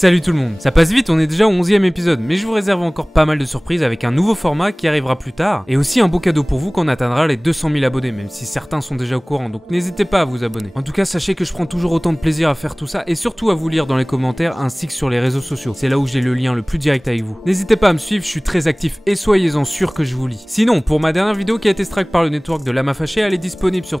Salut tout le monde, ça passe vite, on est déjà au 11 e épisode, mais je vous réserve encore pas mal de surprises avec un nouveau format qui arrivera plus tard, et aussi un beau cadeau pour vous quand on atteindra les 200 000 abonnés, même si certains sont déjà au courant, donc n'hésitez pas à vous abonner. En tout cas, sachez que je prends toujours autant de plaisir à faire tout ça, et surtout à vous lire dans les commentaires ainsi que sur les réseaux sociaux, c'est là où j'ai le lien le plus direct avec vous. N'hésitez pas à me suivre, je suis très actif, et soyez-en sûr que je vous lis. Sinon, pour ma dernière vidéo qui a été strike par le network de Lama Fâché, elle est disponible sur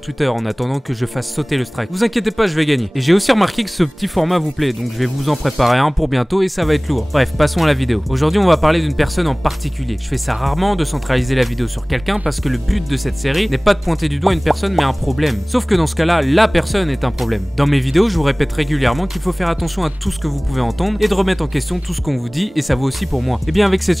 Twitter en attendant que je fasse sauter le strike. Vous inquiétez pas, je vais gagner. Et j'ai aussi remarqué que ce petit format vous plaît, donc je vais vous en préparer un pour bientôt et ça va être lourd. Bref, passons à la vidéo. Aujourd'hui, on va parler d'une personne en particulier. Je fais ça rarement de centraliser la vidéo sur quelqu'un parce que le but de cette série n'est pas de pointer du doigt une personne mais un problème. Sauf que dans ce cas-là, la personne est un problème. Dans mes vidéos, je vous répète régulièrement qu'il faut faire attention à tout ce que vous pouvez entendre et de remettre en question tout ce qu'on vous dit et ça vaut aussi pour moi. Et bien avec cette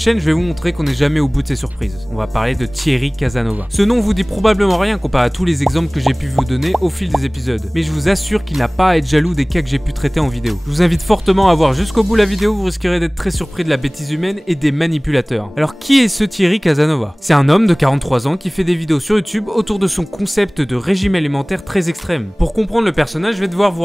chaîne, je vais vous montrer qu'on n'est jamais au bout de ces surprises. On va parler de Thierry Casanova. Ce nom vous dit probablement rien comparé à tous les exemples que j'ai pu vous donner au fil des épisodes. Mais je vous assure qu'il n'a pas à être jaloux des cas que j'ai pu traiter en vidéo. Je vous invite fortement à voir jusqu'au bout la vidéo, vous risquerez d'être très surpris de la bêtise humaine et des manipulateurs. Alors qui est ce Thierry Casanova? C'est un homme de 43 ans qui fait des vidéos sur YouTube autour de son concept de régime alimentaire très extrême. Pour comprendre le personnage, je vais devoir vous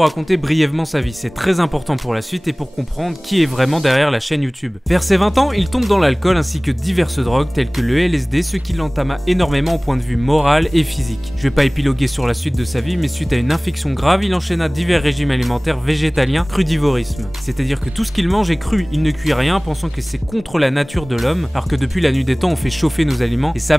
raconter brièvement sa vie, c'est très important pour la suite et pour comprendre qui est vraiment derrière la chaîne YouTube. Vers ses 20 ans, il tombe dans l'alcool ainsi que diverses drogues telles que le LSD, ce qui l'entama énormément au point de vue moral et physique. Je vais pas épiloguer sur la suite de sa vie, mais suite à une infection grave, il enchaîna divers régimes alimentaires végétaliens, crudivorisme. C'est-à-dire que tout ce qu'il mange est cru, il ne cuit rien pensant que c'est contre la nature de l'homme, alors que depuis la nuit des temps on fait chauffer nos aliments, et ça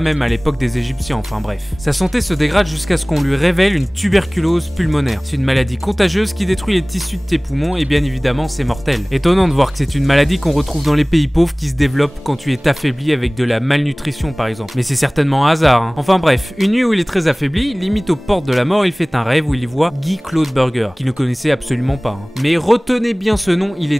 même à l'époque des Égyptiens, enfin bref. Sa santé se dégrade jusqu'à ce qu'on lui révèle une tuberculose pulmonaire. C'est une maladie contagieuse qui détruit les tissus de tes poumons et bien évidemment c'est mortel. Étonnant de voir que c'est une maladie qu'on retrouve dans les pays pauvres qui se développe quand tu es affaibli avec de la malnutrition par exemple. Mais c'est certainement un hasard. Hein. Enfin bref, une nuit où il est très affaibli, limite aux portes de la mort, il fait un rêve où il voit Guy Claude Burger, qu'il ne connaissait absolument pas. Hein. Mais retenez bien ce nom, il est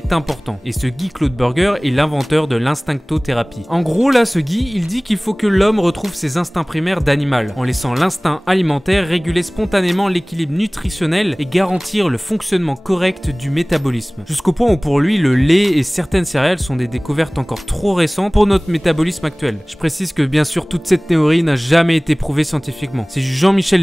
important. Et ce Guy Claude Burger est l'inventeur de l'instinctothérapie. En gros là, ce Guy, il dit qu'il faut que l'homme retrouve ses instincts primaires d'animal, en laissant l'instinct alimentaire réguler spontanément l'équilibre nutritionnel et garantir le fonctionnement correct du métabolisme. Jusqu'au point où pour lui, le lait et certaines céréales sont des découvertes encore trop récentes pour notre métabolisme actuel. Je précise que bien sûr toute cette théorie n'a jamais été prouvée scientifiquement. C'est Jean-Michel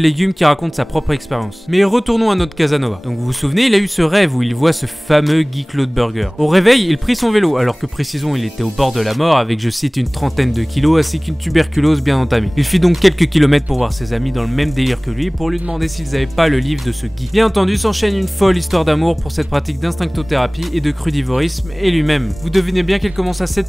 Légume qui raconte sa propre expérience. Mais retournons à notre Casanova. Donc vous vous souvenez, il a eu ce rêve où il voit ce fameux Guy Claude Burger. Au réveil, il prit son vélo, alors que précisons, il était au bord de la mort avec, je cite, une trentaine de kilos ainsi qu'une tuberculose bien entamée. Il fit donc quelques kilomètres pour voir ses amis dans le même délire que lui pour lui demander s'ils avaient pas le livre de ce Guy. Bien entendu, s'enchaîne une folle histoire d'amour pour cette pratique d'instinctothérapie et de crudivorisme et lui-même. Vous devinez bien qu'il commença cette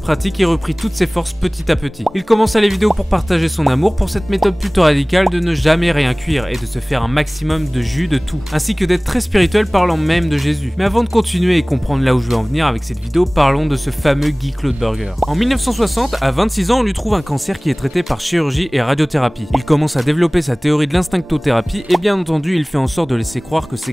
pratique et reprit toutes ses forces petit à petit. Il commença les vidéos pour partager son amour pour cette méthode plutôt radicale de ne jamais rien cuire et de se faire un maximum de jus de tout, ainsi que d'être très spirituel parlant même de Jésus. Mais avant de continuer et comprendre là où je veux en venir avec cette vidéo, parlons de ce fameux Guy Claude Burger. En 1960, à 26 ans, on lui trouve un cancer qui est traité par chirurgie et radiothérapie. Il commence à développer sa théorie de l'instinctothérapie et bien entendu, il fait en sorte de laisser croire que c'est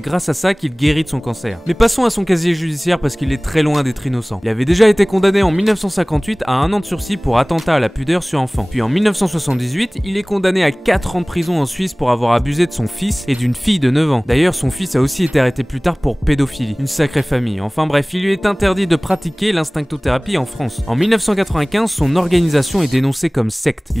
grâce à ça qu'il guérit de son cancer. Mais passons à son casier judiciaire parce qu'il est très loin d'être innocent. Il avait déjà été condamné en 1958 à un an de sursis pour attentat à la pudeur sur enfant. Puis en 1978, il est condamné à 4 ans de prison en Suisse pour avoir abusé de son fils et d'une fille de 9 ans. D'ailleurs, son fils a aussi été arrêté plus tard pour pédophilie. Une sacrée famille. Enfin bref, il lui est interdit de pratiquer l'instinctothérapie en France. En 1995, son organisation est dénoncée comme secte. Il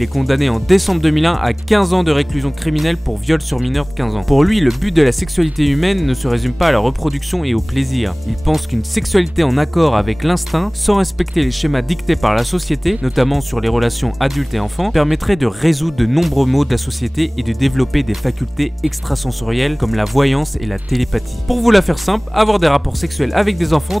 est condamné en décembre 2001 à 15 ans de réclusion criminelle pour viol sur mineur de 15 ans. Pour lui, le but de la sexualité humaine ne se résume pas à la reproduction et au plaisir. Il pense qu'une sexualité en accord avec l'instinct, sans respecter les schémas dictés par la société, notamment sur les relations adultes et enfants, permettrait de résoudre de nombreux maux de la société et de développer des facultés extrasensorielles comme la voyance et la télépathie. Pour vous la faire simple, avoir des rapports sexuels avec des enfants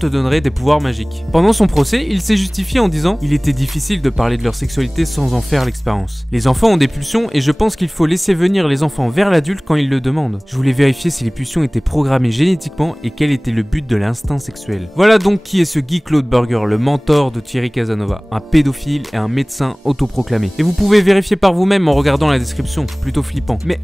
te donnerait des pouvoirs magiques. Pendant son procès, il s'est justifié en disant Il était difficile de parler de leur sexualité sans en faire l'expérience. Les enfants ont des pulsions et je pense qu'il faut laisser venir les enfants vers l'adulte quand ils le demandent. Je voulais vérifier si les pulsions étaient programmées génétiquement et quel était le but de l'instinct sexuel. Voilà donc qui est ce Guy Claude Burger, le mentor de Thierry Casanova, un pédophile et un médecin autoproclamé. Et vous pouvez vérifier par vous-même en regardant la description, plutôt flippant. Mais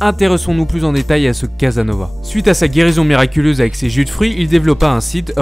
intéressons-nous plus en détail à ce Casanova. Suite à sa guérison miraculeuse avec ses jus de fruits, il développa un site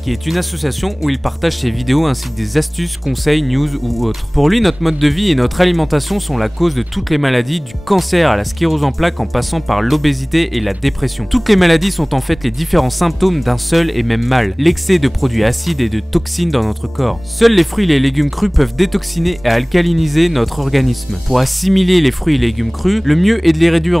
qui est une association où il partage ses vidéos ainsi que des astuces, conseils, news ou autres. Pour lui, notre mode de vie et notre alimentation sont la cause de toutes les maladies, du cancer à la sclérose en plaques en passant par l'obésité et la dépression. Toutes les maladies sont en fait les différents symptômes d'un seul et même mal, l'excès de produits acides et de toxines dans notre corps. Seuls les fruits et les légumes crus peuvent détoxiner et alcaliniser notre organisme. Pour assimiler les fruits et légumes crus, le mieux est de les réduire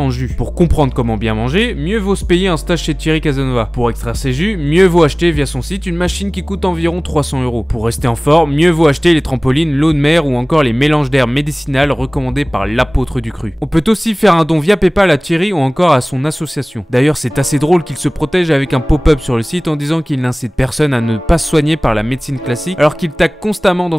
en jus. Pour comprendre comment bien manger, mieux vaut se payer un stage chez Thierry Casanova. Pour extraire ses jus, mieux vaut acheter via son site une machine qui coûte environ 300 euros. Pour rester en forme, mieux vaut acheter les trampolines, l'eau de mer ou encore les mélanges d'air médicinales recommandés par l'apôtre du cru. On peut aussi faire un don via PayPal à Thierry ou encore à son association. D'ailleurs, c'est assez drôle qu'il se protège avec un pop-up sur le site en disant qu'il n'incite personne à ne pas se soigner par la médecine classique alors qu'il tag constamment dans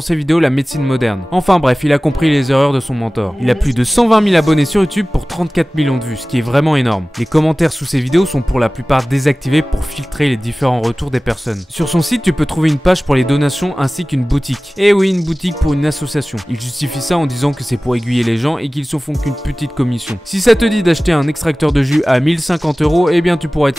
ses vidéos la médecine moderne. Enfin bref, il a compris les erreurs de son mentor. Il a plus de 120 000 abonnés sur YouTube pour 34 millions de vues, ce qui est vraiment énorme. Les commentaires sous ses vidéos sont pour la plupart désactivés pour filtrer les différents retours des personnes. Sur son site, tu peux trouver une page pour les donations ainsi qu'une boutique. Et eh oui, une boutique pour une association. Il justifie ça en disant que c'est pour aiguiller les gens et qu'ils se font qu'une petite commission. Si ça te dit d'acheter un extracteur de jus à 1050 euros, eh bien tu pourras être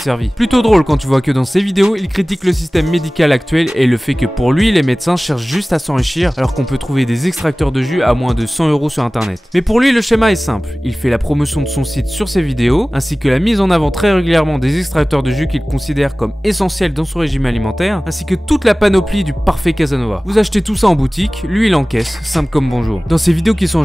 servi. Plutôt drôle quand tu vois que dans ses vidéos, il critique le système médical actuel et le fait que pour lui, les médecins cherchent juste à s'enrichir alors qu'on peut trouver des extracteurs de jus à moins de 100 euros sur internet. Mais pour lui, le schéma est simple. Il fait la promotion de son site sur ses vidéos, ainsi que la mise en avant très régulièrement des extracteurs de jus qu'il considère comme essentiels dans son régime alimentaire, ainsi que toute la panoplie du parfait Casanova. Vous achetez tout ça en boutique, lui il encaisse, simple comme bonjour. Dans ses vidéos qui sont en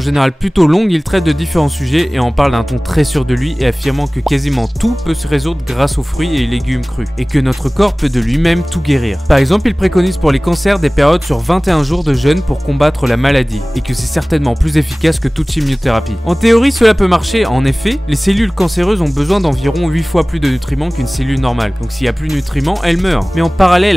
général plutôt longues, il traite de différents sujets et en parle d'un ton très sûr de lui et affirmant que quasiment tout peut se résoudre grâce aux fruits et légumes crus, et que notre corps peut de lui-même tout guérir. Par exemple, il préconise pour les cancers des périodes sur 21 jours de jeûne pour combattre la maladie, et que c'est certainement plus efficace que toute chimiothérapie. En théorie, cela peut marcher, en effet, les cellules cancéreuses ont besoin d'environ 8 fois plus de nutriments qu'une cellule normale, donc s'il y a plus de nutriments, elle meurt. Mais en parallèle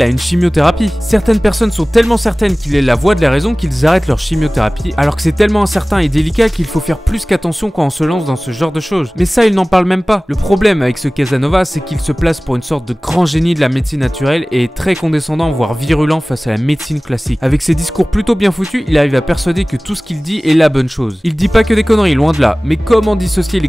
à une chimiothérapie, certaines personnes sont tellement certaines qu'il est la voie de la raison qu'ils arrêtent leur chimiothérapie, alors que c'est tellement incertain et délicat qu'il faut faire plus qu'attention quand on se lance dans ce genre de choses. Mais ça, il n'en parle même pas. Le problème avec ce Casanova, c'est qu'il se place pour une sorte de grand génie de la médecine naturelle et est très condescendant, voire virulent face à la médecine classique. Avec ses discours plutôt bien foutus, il arrive à persuader que tout ce qu'il dit est la bonne chose. Il dit pas que des conneries, loin de là, mais comment dissocier les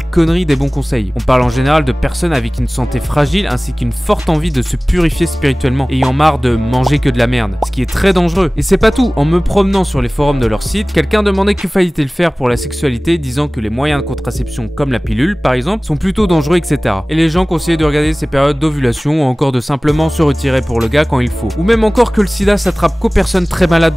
conneries des bons conseils? On parle en général de personnes avec une santé fragile ainsi qu'une forte envie de se purifier spirituellement, ayant marre de manger que de la merde, ce qui est très dangereux. Et c'est pas tout, en me promenant sur les forums de leur site, quelqu'un demandait que fallait-il faire pour la sexualité, disant que les moyens de contraception comme la pilule par exemple sont plutôt dangereux, etc. Et les gens conseillaient de regarder ces périodes d'ovulation ou encore de simplement se retirer pour le gars quand il faut. Ou même encore que le sida s'attrape qu'aux personnes très malades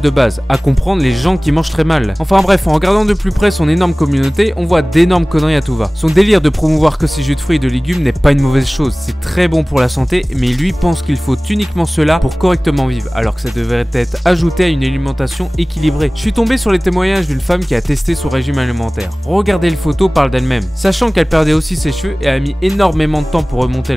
de base, à comprendre les gens qui mangent très mal. Enfin bref, en regardant de plus près son énorme communauté, on voit d'énormes conneries à tout va. Son délire de promouvoir que ses jus de fruits et de légumes n'est pas une mauvaise chose, c'est très bon pour la santé, mais lui pense qu'il faut uniquement cela pour correctement vivre, alors que ça devrait être ajouté à une alimentation équilibrée. Je suis tombé sur les témoignages d'une femme qui a testé son régime alimentaire. Regardez les photos parle d'elle-même, sachant qu'elle perdait aussi ses cheveux et a mis énormément de temps pour remonter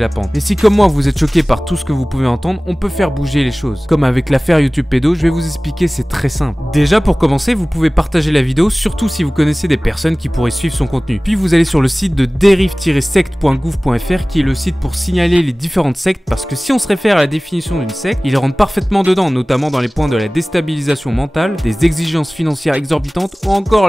la pente. Mais si comme moi vous êtes choqué par tout ce que vous pouvez entendre, on peut faire bouger les choses. Comme avec l'affaire YouTube Pédo, je vais vous expliquer, c'est très simple. Déjà pour commencer, vous pouvez partager la vidéo, surtout si vous connaissez des personnes qui pourraient suivre son contenu. Puis vous allez sur le site de dérive-secte.gouv.fr qui est le site pour signaler les différentes sectes parce que si on se réfère à la définition d'une secte, ils rentrent parfaitement dedans, notamment dans les points de la déstabilisation mentale, des exigences financières exorbitantes ou encore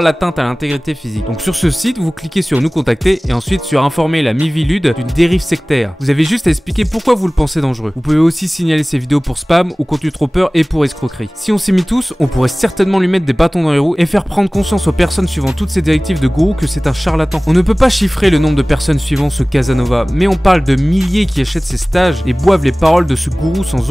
l'atteinte à l'intégrité physique. Donc sur ce site, vous cliquez sur nous contacter et ensuite sur informer la Mivilude d'une dérive sectaire. Vous avez juste à expliquer pourquoi vous le pensez dangereux. Vous pouvez aussi signaler ces vidéos pour spam ou contenu trop peur et pour escroquerie. Si on s'y mit tous, on pourrait certainement lui mettre des bâtons dans les roues et faire prendre conscience aux personnes suivant toutes ces directives de gourou que c'est un charlatan. On ne peut pas chiffrer le nombre de personnes suivant ce Casanova, mais on parle de milliers qui achètent ses stages et boivent les paroles de ce gourou sans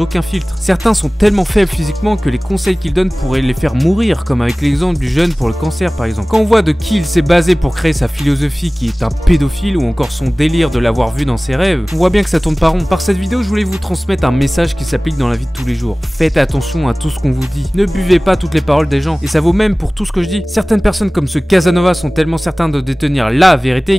aucun filtre. Certains sont tellement faibles physiquement que les conseils qu'il donne pourraient les faire mourir, comme avec l'exemple du jeune pour le cancer par exemple. Quand on voit de qui il s'est basé pour créer sa philosophie qui est un pédophile ou encore son délire de l'avoir vu dans ses rêves, on voit bien que ça tourne pas rond. Par cette vidéo, je voulais vous transmettre un message qui s'applique dans la vie de tous les jours. Faites attention à tout ce qu'on vous dit. Ne buvez pas toutes les paroles des gens. Et ça vaut même pour tout ce que je dis. Certaines personnes comme ce Casanova sont tellement certains de détenir la vérité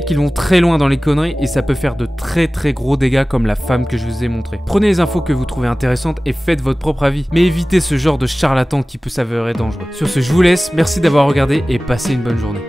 qu'ils vont très loin dans les conneries et ça peut faire de très très gros dégâts comme la femme que je vous ai montré. Prenez les infos que vous trouvez intéressantes et faites votre propre avis. Mais évitez ce genre de charlatan qui peut s'avérer dangereux. Sur ce, je vous laisse. Merci d'avoir regardé et passez une bonne journée.